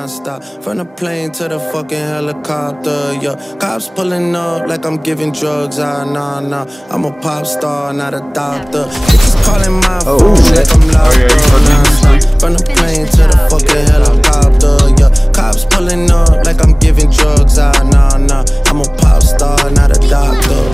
locked non-stop. From the plane to the fucking helicopter, yeah. Cops pulling up like I'm giving drugs, ah, nah, nah. I'm a pop star, not a doctor. Bitches calling my Oh, phone shit. like I'm locked Oh, yeah, up fucking From the plane to the fucking helicopter, yeah. Cops pulling up like I'm giving drugs, ah, nah, nah. I'm a pop star, not a doctor.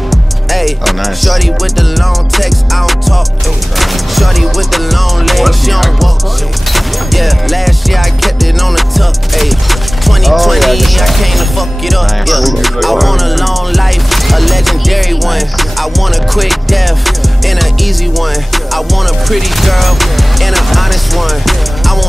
Hey, Oh, nice. shorty with the long text, I don't talk. Ay. Shorty with the long legs,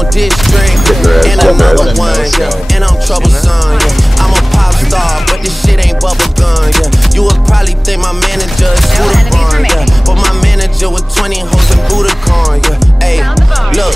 I want this drink and another one. Yeah, and I'm troublesome. Yeah, I'm a pop star, but this shit ain't bubble gum. Yeah, you would probably think my manager is No Budokan, enemies yeah, but my manager with 20 hoes in Budokan. Yeah, hey, Found the bar. look,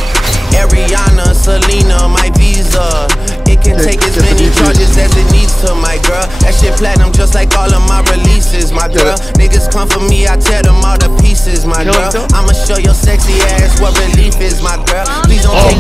Ariana, Selena, my visa. It can take as many charges as it needs to, my girl. That shit platinum just like all of my releases, my girl. Niggas come for me, I tear them all to pieces, my girl. him, kill him. I'ma show your sexy ass what relief is, my girl.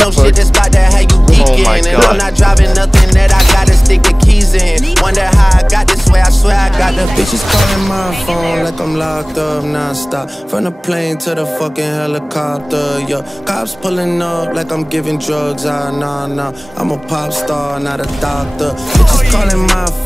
Oh, no shit that's about that how you Oh, geeking. my and. I'm not driving nothing that I gotta stick the keys in. Wonder how I got this way, I swear I got the bitches calling my phone like I'm locked up non-stop. From the plane to the fucking helicopter, yeah. Cops pulling up like I'm giving drugs, ah, nah, nah. I'm a pop star, not a doctor. Bitches calling my phone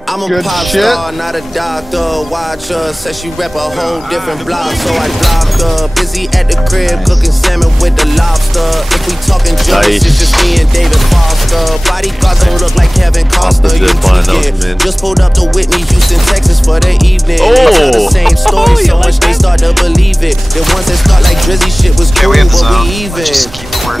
I'm a Good pop shit. star, not a doctor. Watch her, said she rep a whole different block, so I blocked her. Busy at the crib, cooking salmon with the lobster. If we talking jokes, Nice. it's just me and David Foster. Bodyguards don't look like Kevin Costner. You Opposite fine tweaking. man. Just pulled up to Whitney, Houston, Texas for the evening. Oh. They tell the oh. same story, You so like much they start to believe it. The ones that start like Drizzy shit was cool, we but we even. Just keep the words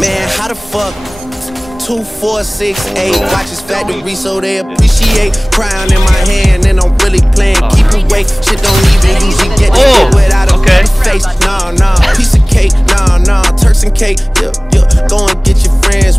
Man, how the fuck? Two, four, six, eight. Watches factory, so they appreciate. Crown in my hand, and I'm really playing. Keep away. Shit don't even usually get Oh, without a okay. face. Nah, nah. Piece of cake. Nah, nah. Turks and cake. Yeah, yeah. Go and get your friends.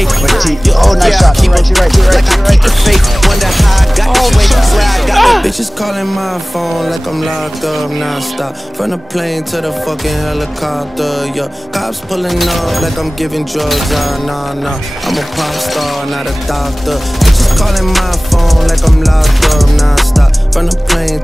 We can sneak away. Oh, nice yeah, shot. Keep Right, right, right, like I right. keep fake. Wonder how I got this way. Swear I got the bitches calling my phone like I'm locked up non-stop. From the plane to the fucking helicopter, yeah. Cops pulling up like I'm giving drugs, ah, nah, nah. I'm a pop star, not a doctor. Bitches calling my phone like I'm locked up non-stop. From the plane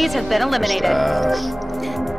enemies have been eliminated. Uh...